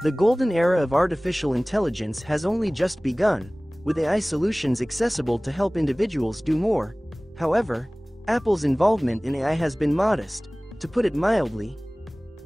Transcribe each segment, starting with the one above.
The golden era of artificial intelligence has only just begun, with AI solutions accessible to help individuals do more. However, Apple's involvement in AI has been modest, to put it mildly.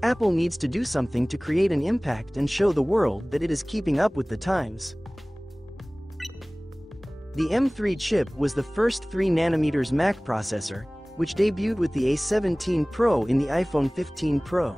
Apple needs to do something to create an impact and show the world that it is keeping up with the times. The M3 chip was the first 3nm Mac processor, which debuted with the A17 Pro in the iPhone 15 Pro.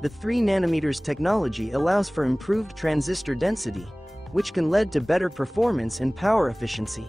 The 3nm technology allows for improved transistor density, which can lead to better performance and power efficiency.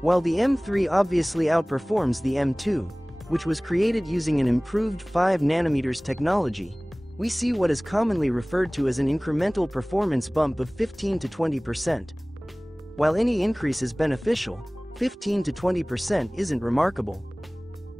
While the M3 obviously outperforms the M2, which was created using an improved 5nm technology, we see what is commonly referred to as an incremental performance bump of 15 to 20%. While any increase is beneficial, 15 to 20% isn't remarkable.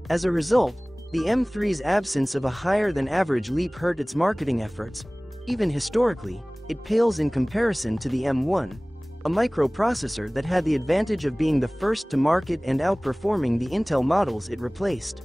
As a result, the M3's absence of a higher than average leap hurt its marketing efforts. Even historically, it pales in comparison to the M1, a microprocessor that had the advantage of being the first to market and outperforming the Intel models it replaced.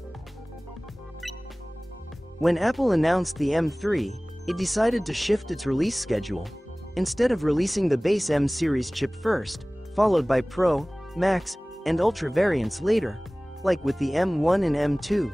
When Apple announced the M3, it decided to shift its release schedule. Instead of releasing the base M series chip first, followed by Pro, Max, and Ultra variants later, like with the M1 and M2,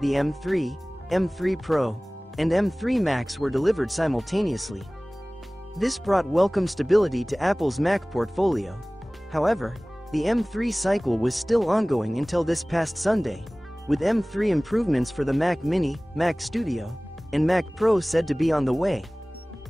the M3, M3 Pro, and M3 Max were delivered simultaneously. This brought welcome stability to Apple's Mac portfolio. However, the M3 cycle was still ongoing until this past Sunday, with M3 improvements for the Mac Mini, Mac Studio, and Mac Pro said to be on the way.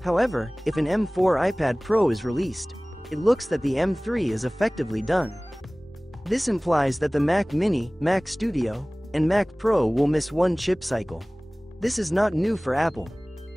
However, if an M4 iPad Pro is released, it looks that the M3 is effectively done. This implies that the Mac Mini, Mac Studio, and Mac Pro will miss one chip cycle. This is not new for Apple.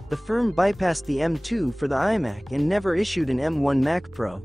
The firm bypassed the M2 for the iMac and never issued an M1 Mac Pro.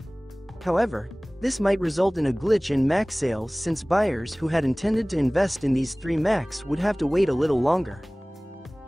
However, this might result in a glitch in Mac sales since buyers who had intended to invest in these three Macs would have to wait a little longer.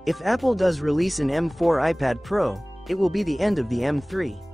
If Apple does release an M4 iPad Pro, it will be the end of the M3.